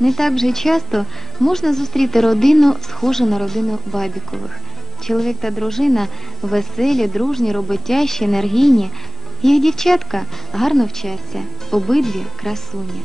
Не так вже часто можна зустріти родину, схожу на родину Бабікових. Чоловік та дружина веселі, дружні, роботящі, енергійні. Їх дівчатка гарно вчаться, обидві красуні.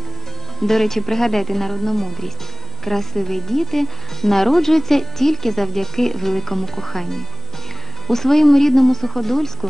До речі, пригадайте народну мудрість. Красиві діти народжуються тільки завдяки великому коханню. У своєму рідному Суходольську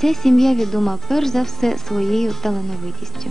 ця сім'я відома перш за все своєю талановитістю.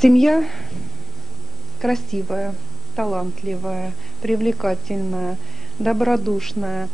Семья красивая, талантливая, привлекательная, добродушная.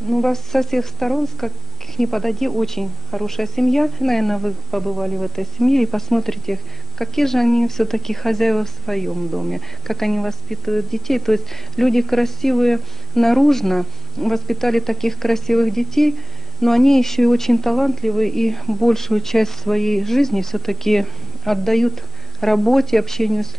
Ну, вас со всех сторон, с каких ни подойди, очень хорошая семья. Наверное, вы побывали в этой семье и посмотрите, какие же они все-таки хозяева в своем доме, как они воспитывают детей. То есть люди красивые наружно, воспитали таких красивых детей, но они еще и очень талантливые и большую часть своей жизни все-таки отдают работе, общению с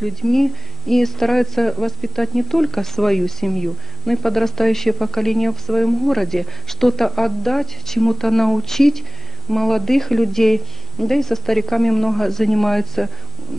людьми и стараются воспитать не только свою семью, но и подрастающее поколение в своем городе, что-то отдать, чему-то научить молодых людей, да и со стариками много занимаются,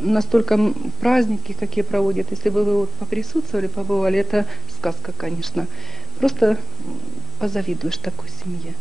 настолько праздники, какие проводят. Если бы вы вот поприсутствовали, побывали, это сказка, конечно. Просто позавидуешь такой семье.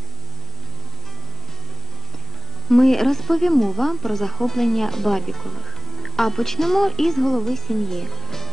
Ми розповімо вам про захоплення Бабікових. А почнемо із голови сім'ї,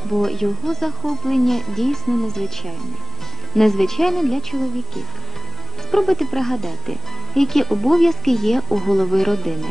бо його захоплення дійсно незвичайне. Незвичайне для чоловіків. Спробуйте пригадати, які обов'язки є у голови родини.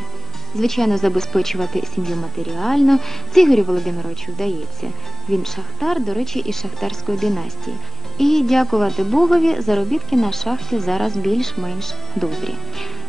Звичайно, забезпечувати сім'ю матеріально. Це Ігорю Володимировичу вдається. Він шахтар, до речі, із шахтарської династії. І дякувати Богові, заробітки на шахті зараз більш-менш добрі.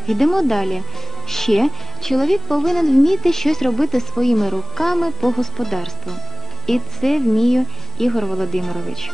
Йдемо далі. Ще чоловік повинен вміти щось робити своїми руками по господарству. І це вміє Ігор Володимирович.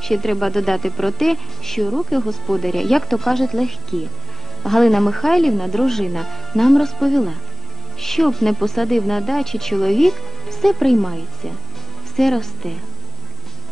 Ще треба додати про те, що руки господаря, як то кажуть, легкі. Галина Михайлівна, дружина, нам розповіла, що б не посадив на дачі чоловік, все приймається, все росте.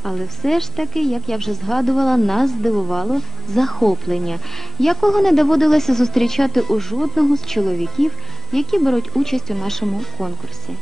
Але все ж таки, як я вже згадувала, нас здивувало захоплення, якого не доводилося зустрічати у жодного з чоловіків, які беруть участь у нашому конкурсі.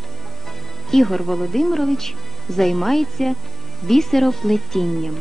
Ігор Володимирович займається бісероплетінням.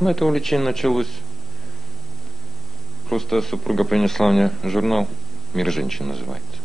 Ну, это увлечение началось. Просто супруга принесла мне журнал «Мир женщин» называется.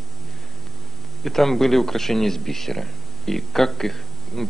И там были украшения из бисера. И как их, ну,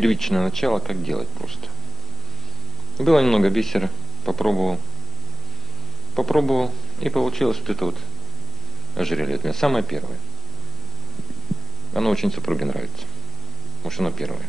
первичное начало, как делать просто. Было немного бисера, попробовал. Попробовал, и получилось вот это вот ожерелье. Это самое первое. Оно очень супруге нравится. Может, оно первое.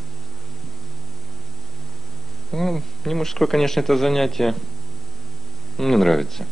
Ну, не мужское, конечно, это занятие. Мне нравится.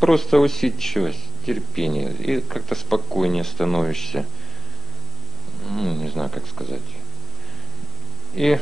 Просто усидчивость, терпение. И как-то спокойнее становишься. Ну, не знаю, как сказать. И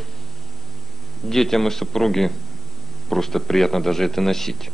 детям и супруге просто приятно даже это носить.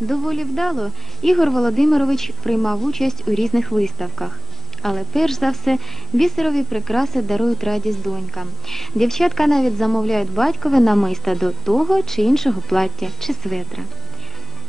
Доволі вдало Ігор Володимирович приймав участь у різних виставках. Але перш за все бісерові прикраси дарують радість донькам. Дівчатка навіть замовляють батькове намиста до того чи іншого плаття чи светра.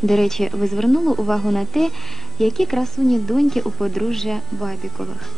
До речі, ви звернули увагу на те, які красуні доньки у подружжя Бабікових.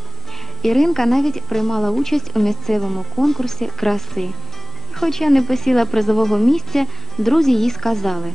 Іринка навіть приймала участь у місцевому конкурсі краси. Хоча не посіла призового місця, друзі їй сказали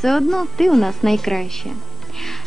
все одно ти у нас найкраща.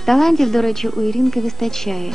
Талантів, до речі, у Іринки вистачає.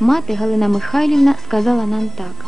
Мати Галина Михайлівна сказала нам так: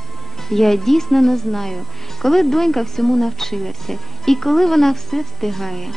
я дійсно не знаю, коли донька всьому навчилася і коли вона все встигає.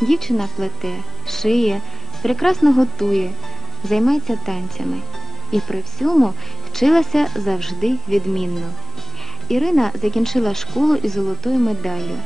Дівчина плете, шиє, прекрасно готує, займається танцями і при всьому вчилася завжди відмінно. Ірина закінчила школу із золотою медаллю,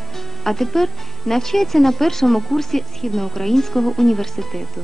а тепер навчається на першому курсі Східноукраїнського університету.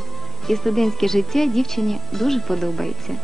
І студентське життя дівчині дуже подобається.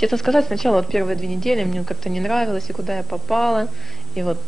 Честно сказать, сначала вот первые две недели мне не нравилось, и я попала. И вот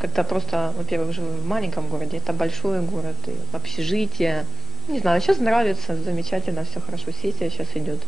как-то просто, во-первых, живу в маленьком городе, это большой город, и общежитие. Не знаю, сейчас нравится, замечательно, все хорошо. Сессия сейчас идет.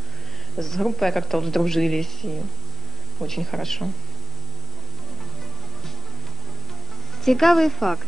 С группой как-то вот сдружились, и очень хорошо. Цікавий факт.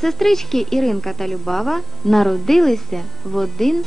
Сестрички Іринка та Любава народилися в один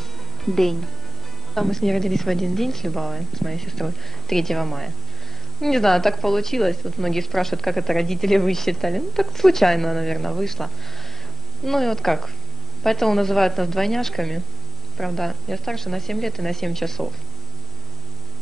день. Мы с ней родились в один день с Любавой, с моей сестрой, 3 мая. Не знаю, так получилось. Вот многие спрашивают, как это родители высчитали. Ну, так случайно, наверное, вышло. Ну и вот как. Поэтому называют нас двойняшками. Правда, я старше на 7 лет и на 7 часов.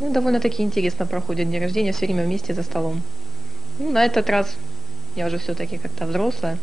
Ну, довольно-таки интересно проходит день рождения, все время вместе за столом. Ну, на этот раз я уже все-таки как-то взрослая.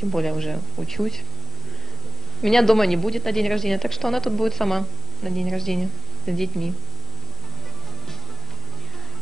Тем более уже учусь. Меня дома не будет на день рождения, так что она тут будет сама на день рождения с детьми.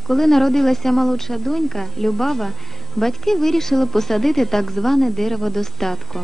Коли народилася молодша донька, Любава, батьки вирішили посадити так зване дерево достатку.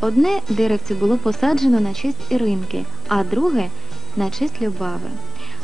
Одне деревце було посаджено на честь Іринки, а друге на честь Любави.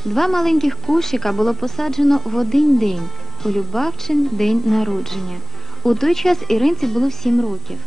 Два маленьких кущика було посаджено в один день у Любавчин день народження. У той час Іринці було сім років.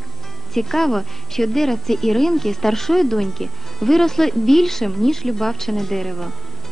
Цікаво, що деревце Іринки, старшої доньки, виросло більшим, ніж Любавчине дерево.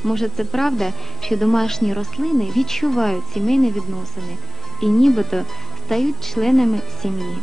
Може, це правда, що домашні рослини відчувають сімейні відносини і нібито стають членами сім'ї.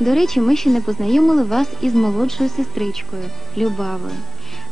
До речі, ми ще не познайомили вас із молодшою сестричкою Любавою.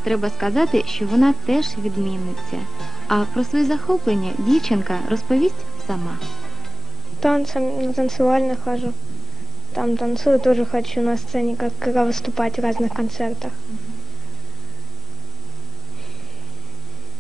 Треба сказати, що вона теж відмінниця. А про свої захоплення дівчинка розповість сама. Танцем на танцевальный хожу. Там танцую, тоже хочу на сцене, как когда выступать в разных концертах.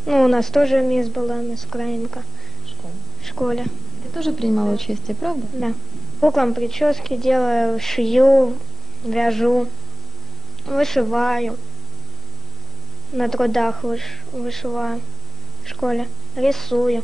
Ну, у нас тоже мисс была, мисс Украинка в школе. Ти теж приймала участь, правда? Да. Куклам прически делаю, шью, вяжу, вышиваю. На трудах выш- вышиваю в школе, рисую.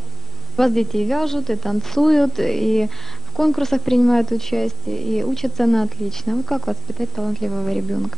Вас дети вяжут и танцуют, и в конкурсах принимают участие, и учатся на отлично. Вот как воспитать талантливого ребенка?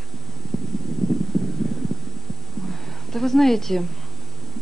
Да вы знаете,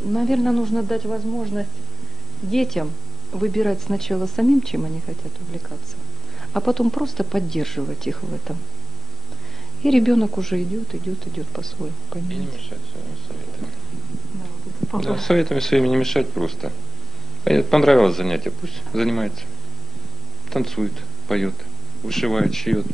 наверное, нужно дать возможность детям выбирать сначала самим, чем они хотят увлекаться, а потом просто поддерживать их в этом. И ребенок уже идет, идет, идет по-своему. И не Понимаете? мешать своими советами. Да, Да, советами своими не мешать просто. Э, Понравилось занятие, пусть занимается. Танцует, поет, вышивает, шьет.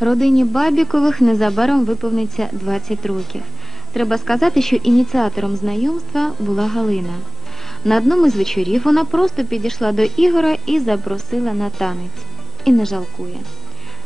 Родині Бабікових незабаром виповниться 20 років. Треба сказати, що ініціатором знайомства була Галина. На одному з вечорів вона просто підійшла до Ігора і запросила на танець. І не жалкує.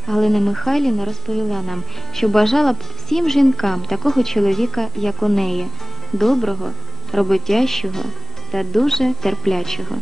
Галина Михайлівна розповіла нам, що бажала б всім жінкам такого чоловіка, як у неї, доброго, роботящого та дуже терплячого.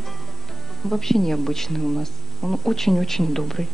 Вообще необычный у нас. Он очень-очень добрый.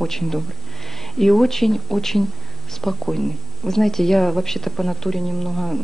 Очень добрый. И очень-очень спокойный. Вы знаете, я вообще-то по натуре немного...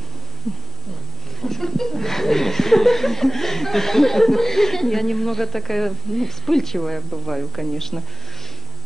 Я немного такая ну, вспыльчивая бываю, конечно.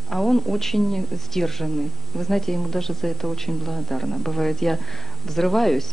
А он очень сдержанный. Вы знаете, я ему даже за это очень благодарна. Бывает, я взрываюсь,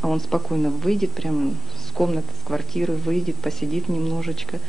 а он спокойно выйдет прямо с комнаты, с квартиры, выйдет, посидит немножечко э,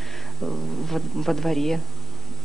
во, во дворе,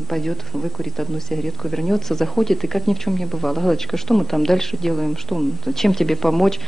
пойдет, выкурит одну сигаретку, вернется, заходит, и как ни в чем не бывало. Галочка, что мы там дальше делаем? Что, мы- чем тебе помочь?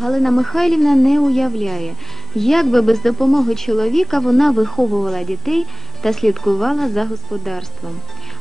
Галина Михайлівна не уявляє, як би без допомоги чоловіка вона виховувала дітей та слідкувала за господарством,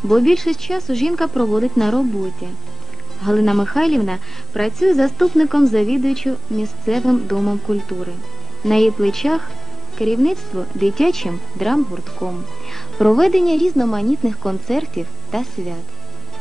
бо більшість часу жінка проводить на роботі. Галина Михайлівна працює заступником завідуючого місцевим домом культури. На її плечах керівництво дитячим драмгуртком, проведення різноманітних концертів та свят.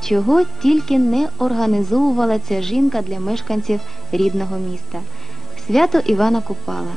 Чого тільки не організовувала ця жінка для мешканців рідного міста. Свято Івана Купала,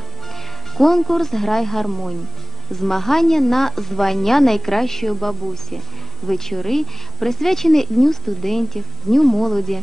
конкурс Грай гармонь, змагання на звання найкращої бабусі, вечори, присвячені Дню студентів, Дню молоді.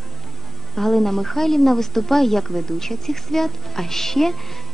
Галина Михайлівна виступає як ведуча цих свят, а ще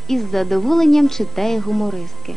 із задоволенням читає гумористки.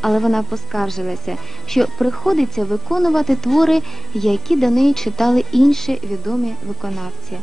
Але вона поскаржилася, що приходиться виконувати твори, які до неї читали інші відомі виконавці.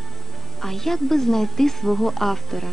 А як би знайти свого автора?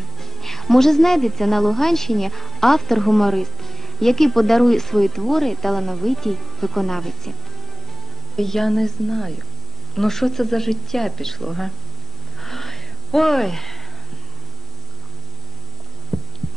Може, знайдеться на Луганщині автор-гуморист, який подарує свої твори талановитій виконавиці. Я не знаю. Ну що це за життя пішло, га? Ой.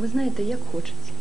Ви знаєте, як хочеться.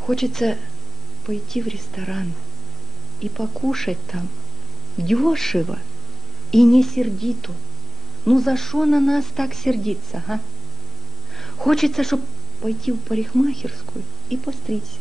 Хочеться пойти в ресторан и покушать там дешево и не сердито. Ну за що на нас так сердиться, га? Хочеться, щоб пойти в парикмахерську і пострітися,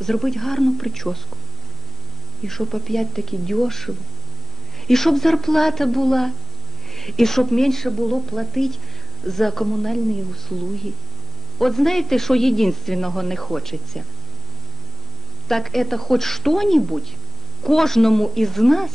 зробити гарну прическу. І щоб опять-таки дешево. І щоб зарплата була. І щоб менше було платити за комунальні услуги. От знаєте, що єдинственного не хочеться? Так это хоть что-нибудь кожному из нас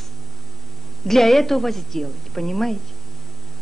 для этого сделать, понимаете?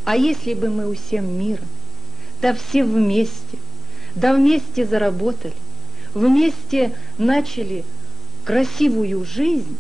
А если бы мы всем миром, да все вместе, да вместе заработали, вместе начали красивую жизнь,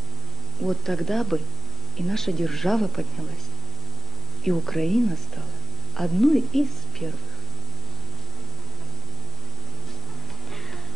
вот тогда бы и наша держава поднялась, и Украина стала одной из первых.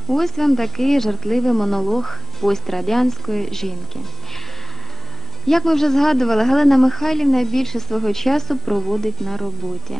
Ось вам такий жартливий монолог пострадянської жінки. Як ми вже згадували, Галина Михайлівна більше свого часу проводить на роботі,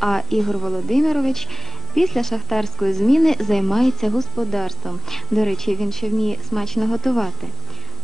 а Ігор Володимирович після шахтарської зміни займається господарством. До речі, він ще вміє смачно готувати.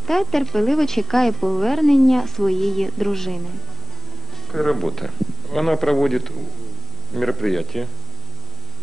Та терпеливо чекає повернення своєї дружини. Какая работа? Она проводит мероприятия.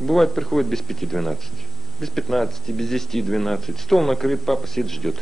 Бывает, приходит без 5-12. Без 15, без 10-12. Стол накрыт, папа сидит, ждет.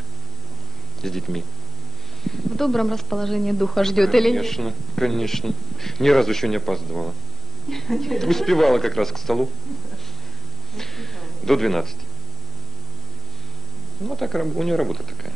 С детьми. В добром расположении духа ждет или нет? Конечно, конечно. Ни разу еще не опаздывала. Успевала как раз к столу. До 12. Ну, так у нее работа такая.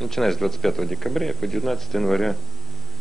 Начиная с 25 декабря по 19 января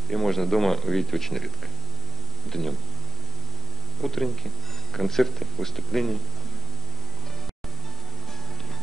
ее можно дома увидеть очень редко. Днем. Утренники, концерты, выступления.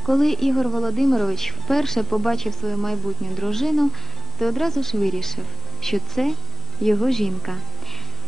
Коли Ігор Володимирович вперше побачив свою майбутню дружину, то одразу ж вирішив, що це його жінка,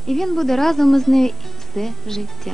і він буде разом із нею все життя.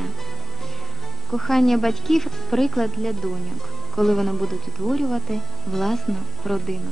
Кохання батьків приклад для доньок, коли вони будуть утворювати власну родину.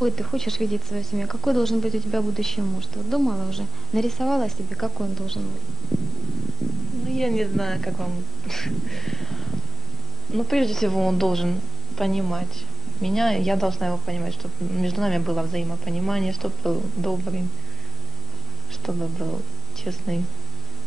Ой, ты хочешь видеть свою семью? Какой должен быть у тебя будущий муж? Ты вот думала уже? Нарисовала себе, какой он должен быть? Ну, я не знаю, как вам... Ну, прежде всего, он должен понимать меня, я должна его понимать, чтобы между нами было взаимопонимание, чтобы был добрый, чтобы был честный,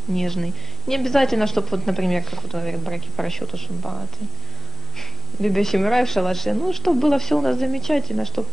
нежный. Не обязательно, чтобы, вот, например, как вот говорят, браки по расчету, чтобы богатый, любящий рай в шалаше. Ну, чтобы было все у нас замечательно, чтобы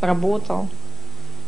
работал.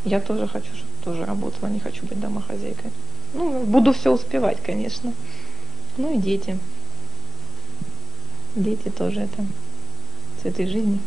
Я тоже хочу, чтобы тоже работала, не хочу быть домохозяйкой. Ну, буду все успевать, конечно. Ну и дети. Дети тоже это цветы жизни.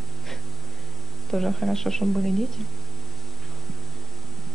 Тоже хорошо, чтобы были дети.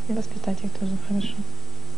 И воспитать их тоже хорошо.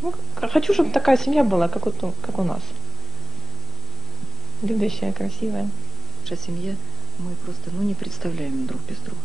Ну, хочу, чтобы такая семья была, как, вот, как у нас. Любящая, красивая. Наша семья, мы просто ну, не представляем друг без друга.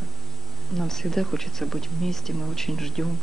Нам всегда хочется быть вместе, мы очень ждем,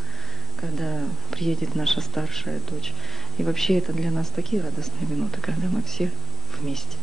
когда приедет наша старшая дочь. И вообще это для нас такие радостные минуты, когда мы все вместе.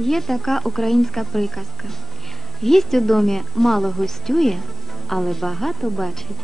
Є така українська приказка. Гість у домі мало гостює, але багато бачить.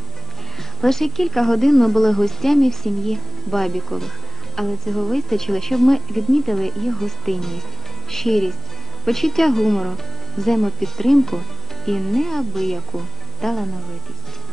Лише кілька годин ми були гостями в сім'ї Бабікових, але цього вистачило, щоб ми відмітили їх гостинність, щирість, почуття гумору, взаємопідтримку і неабияку талановитість.